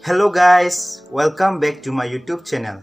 Hello guys, welcome back to my YouTube channel.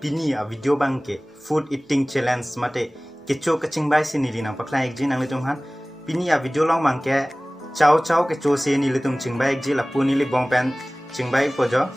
Pini a video bangke. Food eating challenge mate. Kecho kaching bai sini di nang pakla ekji nang litum han. Pini a video long mangke chow chow kecho se ni litum chingbai ekji la puni li bong pen chingbai pojo.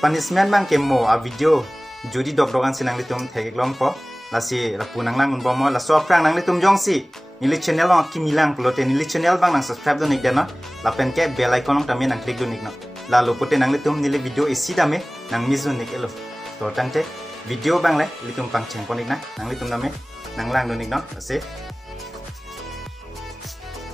Punishment bangke mo a video. Judi dok dogan sinang litum thegek long po. La si la punang lang un bomo la nang litum jong si. Nili channel long ki milang plote. Nili channel bang nang subscribe do nik dena la pen ke bell icon long tamen nang click do nik no lalu pote nang litum nili video isi dame nang mizu nik elo to tangte video bang le litum pang cheng ponik na nang litum dame nang lang do nik no ase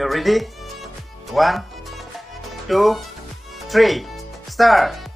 okay ready? One two three start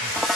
Yeah.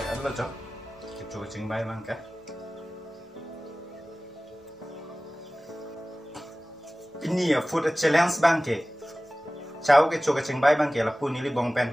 Tay ấn vào chỗ. Cái chuột trứng bay mang cái. Ini ya food challenge bangke. Chau ke chuột trứng bay bangke la ili bong pen.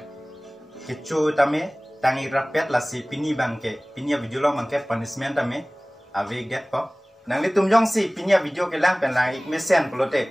Ke tame tangi rapet la si pini bangke. Pini ya video long bangke punishment tame. Ave get po. Nang li tum jong si pini ya video ke lang pen la ik mesen pelote.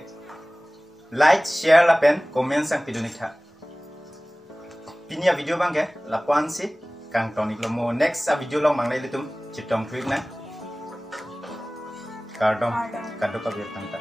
Like, share la pen, comment sang video ni kha. Pinya video bang ke lapuan si kang tonik lomo next sa video long mang litum chitong tweet na kardom kado ka biar tanta